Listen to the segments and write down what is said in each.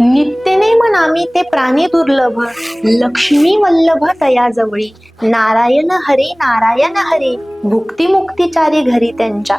नित्यनेम नामी ते प्राणी दुर्लभ. लक्ष्मी वल्लभ तयाजवळी. नारायण हरे नारायण हरे. भुक्ती मुक्तीचारी घरी त्यांच्या.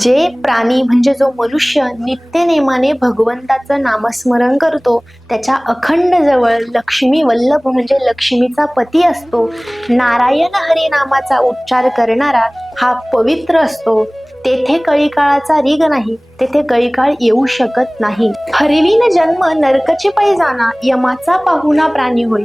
जे प्राणी म्हणजे जो मनुष्य नित्यनेमाने भगवंताचं नामस्मरण करतो त्याच्या अखंड जवळ लक्ष्मी वल्लभ म्हणजे लक्ष्मीचा पती असतो. नारायण हरिनामाचा उच्चार करणारा हा पवित्र असतो. तेथे कळीकाळाचा रीग नाही तेथे कळीकाळ येऊ शकत नाही. हरिविन जन्म नरकचे पै जाना यमाचा पाहुणा प्राणी होय.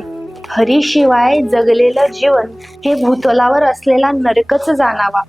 हरीशिवाय जगलेलं जीवन हे भूतलावर असलेला नरकच जाणावा.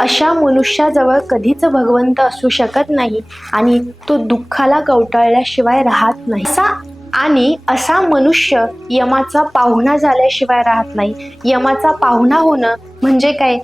अशा मनुष्याजवळ कधीच भगवंत असू शकत नाही आणि तो दुःखाला कवटाळल्याशिवाय राहत नाही. असा आणि असा मनुष्य यमाचा पाहुणा झाल्याशिवाय राहत नाही. यमाचा पाहुणा होणं म्हणजे काय?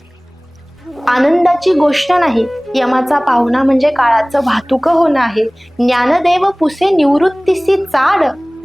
आनंदाची गोष्ट नाही. यमाचा पाहुणा म्हणजे काळाचं भातुक होणं आहे. ज्ञानदेव पुसे निवृत्तीसी चाड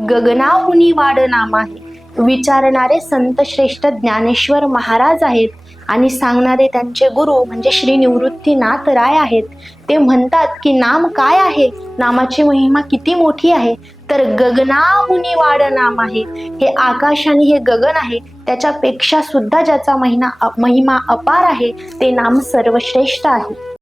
गगनाहुनी वाड नाम आहे विचारणारे संत श्रेष्ठ ज्ञानेश्वर महाराज आहेत आणि सांगणारे त्यांचे गुरु म्हणजे श्री निवृत्तीनाथ राय आहेत. ते म्हणतात की नाम काय आहे? नामाची महिमा किती मोठी आहे? तर गगनाहुनी वाड नाम आहे. हे आकाश आणि हे गगन आहे. त्याच्यापेक्षा सुद्धा ज्याचा महिना महिमा अपार आहे ते नाम सर्वश्रेष्ठ आहे.